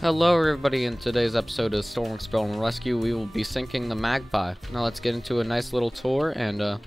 Hello everybody, in today's episode of Stormworks Build and Rescue, we will be sinking the Magpie. Now let's get into a nice little tour and uh,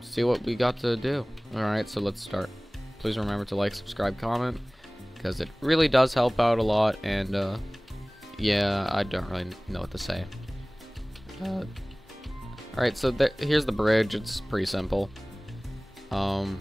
see what we got to do. Alright, so let's start. Please remember to like, subscribe, comment, because it really does help out a lot, and uh, yeah, I don't really know what to say. Uh, Alright, so here's the bridge, it's pretty simple. Um,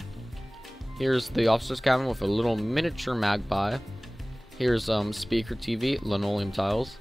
here's the officer's cabin with a little miniature magpie. Here's um speaker TV, linoleum tiles.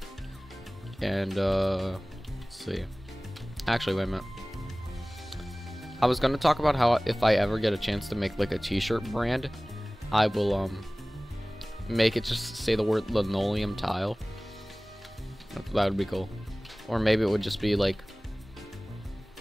And uh let's see. Actually, wait a minute. I was gonna talk about how if I ever get a chance to make like a t-shirt brand, I will um make it just say the word linoleum tile. That would be cool. Or maybe it would just be like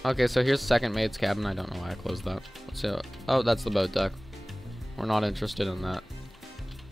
Okay, so here's second mate's cabin. I don't know why I closed that. Let's see. Oh, that's the boat deck. We're not interested in that.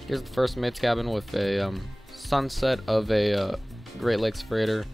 Here's the first mate's cabin with a um, sunset of a uh, Great Lakes freighter.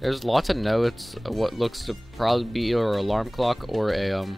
There's lots of notes what looks to probably be either an alarm clock or a um,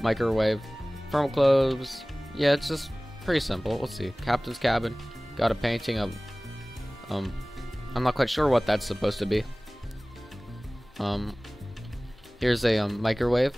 microwave. Thermal clothes. Yeah, it's just pretty simple. Let's see. Captain's cabin. Got a painting of. Um, I'm not quite sure what that's supposed to be. Um, here's a um, microwave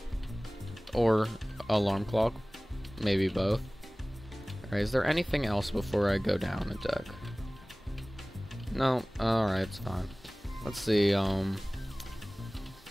or alarm clock, maybe both. Is there anything else before I go down the deck? No, alright, it's fine. Let's see, um...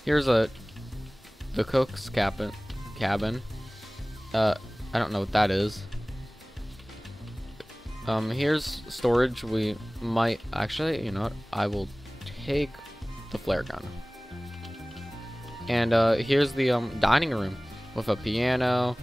Here's a... The cook's cabin. Cabin. Uh, I don't know what that is. Um, here's storage. We might... Actually, you know what? I will take the flare gun. And, uh, here's the, um, dining room. With a piano.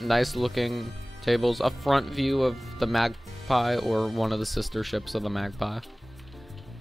Nice looking tables, a front view of the Magpie or one of the sister ships of the Magpie.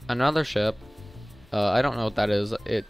Another ship, uh, I don't know what that is. It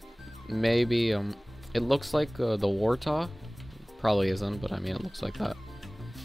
maybe um, it looks like uh, the Wartaw. Probably isn't, but I mean it looks like that.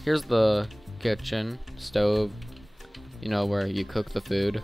Here's the kitchen stove. You know where you cook the food.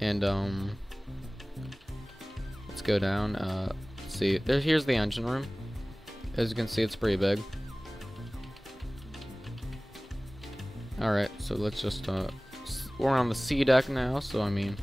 And um, let's go down. Uh, see, there. Here's the engine room. As you can see, it's pretty big. Alright, so let's just, uh, we're on the C deck now, so I mean,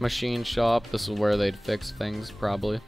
machine shop, this is where they'd fix things, probably.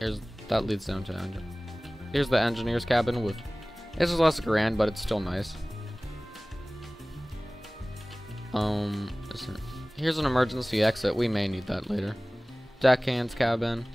Here's, that leads down to engine. Here's the engineer's cabin with, this is less grand, but it's still nice. Um, here's an emergency exit, we may need that later. Deckhand's cabin,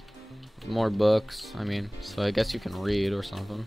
more books, I mean, so I guess you can read or something.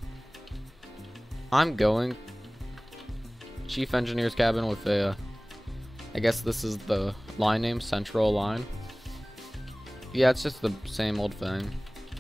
I'm going Chief Engineer's cabin with a, I guess this is the line name, Central Line. Yeah, it's just the same old thing.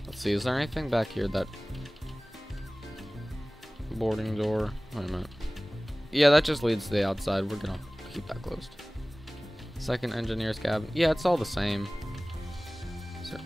Let's see, is there anything back here that... Boarding door. Wait a minute. Yeah, that just leads to the outside. We're gonna keep that closed. Second engineer's cabin. Yeah, it's all the same. So,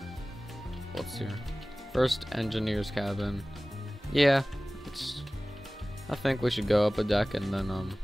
what's here? First engineer's cabin. Yeah, I think we should go up a deck and then, um,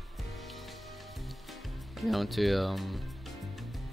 you know, to, um,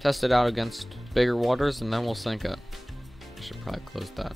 test it out against bigger waters and then we'll sink it. I should probably close that.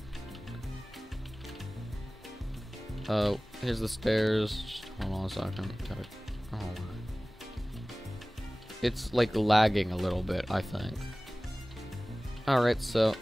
Uh, here's the stairs. Just hold on a second. Gotta, oh It's like lagging a little bit, I think. Alright, so.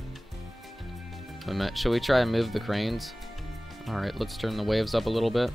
Wait a minute. Should we try and move the cranes? Alright, let's turn the waves up a little bit.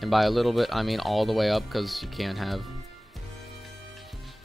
And by a little bit, I mean all the way up because you can't have...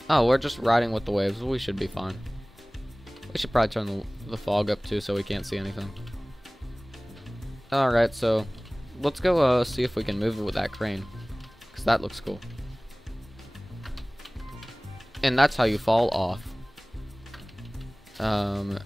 Oh, we're just riding with the waves. We should be fine. We should probably turn the, the fog up too so we can't see anything. Alright, so let's go uh, see if we can move it with that crane. Because that looks cool. And that's how you fall off. Um,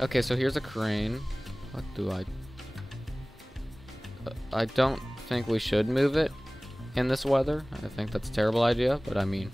okay, so here's a crane. What do I... Uh, I don't think we should move it in this weather. I think that's a terrible idea, but I mean,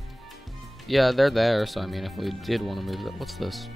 yeah, they're there, so I mean, if we did want to move it, what's this?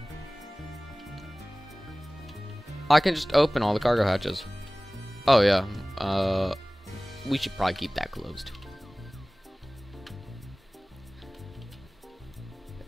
I can just open all the cargo hatches. Oh, yeah. Uh, we should probably keep that closed.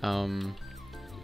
Um,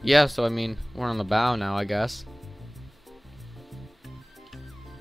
yeah, so I mean, we're on the bow now, I guess.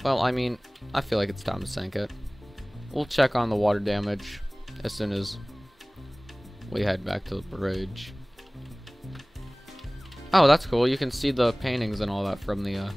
Well, I mean, I feel like it's time to sink it. We'll check on the water damage as soon as we head back to the bridge. Oh, that's cool. You can see the paintings and all that from the uh,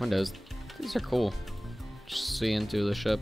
windows. These are cool. Just see into the ship.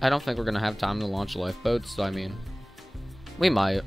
I don't think we're going to have time to launch lifeboats, so I mean, we might.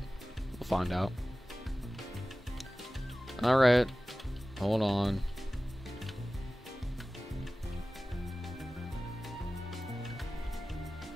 We'll find out. Alright. Hold on.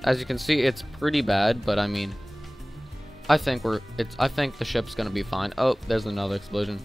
As you can see, it's pretty bad, but I mean, I think we're, it's, I think the ship's gonna be fine. Oh, there's another explosion.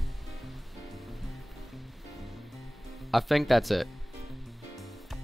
I think that's it.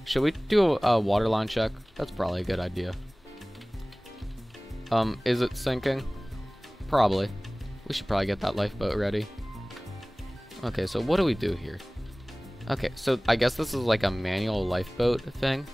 Should we do a, a waterline check? That's probably a good idea. Um, is it sinking? Probably. We should probably get that lifeboat ready. Okay, so what do we do here? Okay, so I guess this is like a manual lifeboat thing.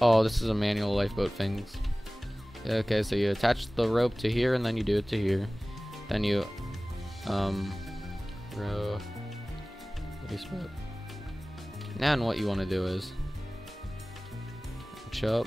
Oh, this is a manual lifeboat thing. Okay, so you attach the rope to here, and then you do it to here. Then you, um, row. Split? Now, and what you want to do is, up.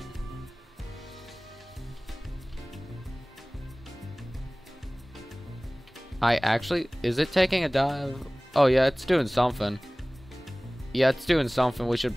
I actually, is it taking a dive? Oh yeah, it's doing something. Yeah, it's doing something. We should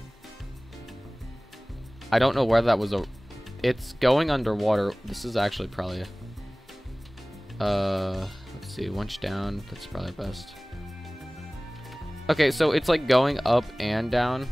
I don't know where that was a... It's going underwater. This is actually probably... Uh, let's see. Winch down. That's probably best. Okay, so it's like going up and down.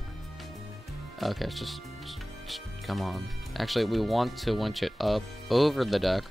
Okay, it's just, just, just come on. Actually, we want to winch it up over the deck.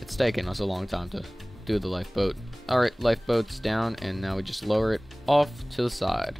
It's taking us a long time to do the lifeboat. Alright, lifeboat's down, and now we just lower it off to the side.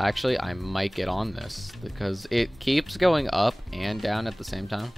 Actually, I might get on this because it keeps going up and down at the same time.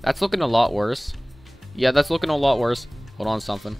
That's looking a lot worse. Yeah, that's looking a lot worse. Hold on something.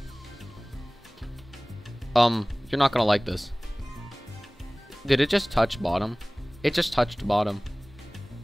Um, you're not gonna like this. Did it just touch bottom? It just touched bottom.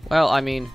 Well, I mean...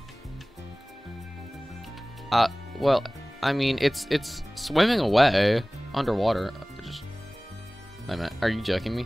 Uh, well, I mean, it's it's swimming away underwater. Just, wait a minute, are you joking me?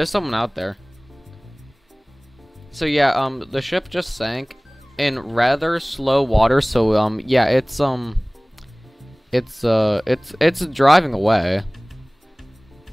There's someone out there. So yeah, um, the ship just sank in rather slow water. So um, yeah, it's um, it's uh, it's it's driving away.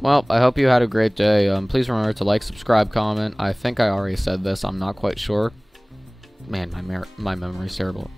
Well, I hope you had a great day. Um, please remember to like, subscribe, comment. I think I already said this. I'm not quite sure. Man, my my memory's terrible.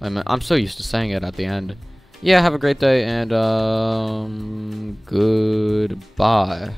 I'm so used to saying it at the end. Yeah, have a great day and um, goodbye.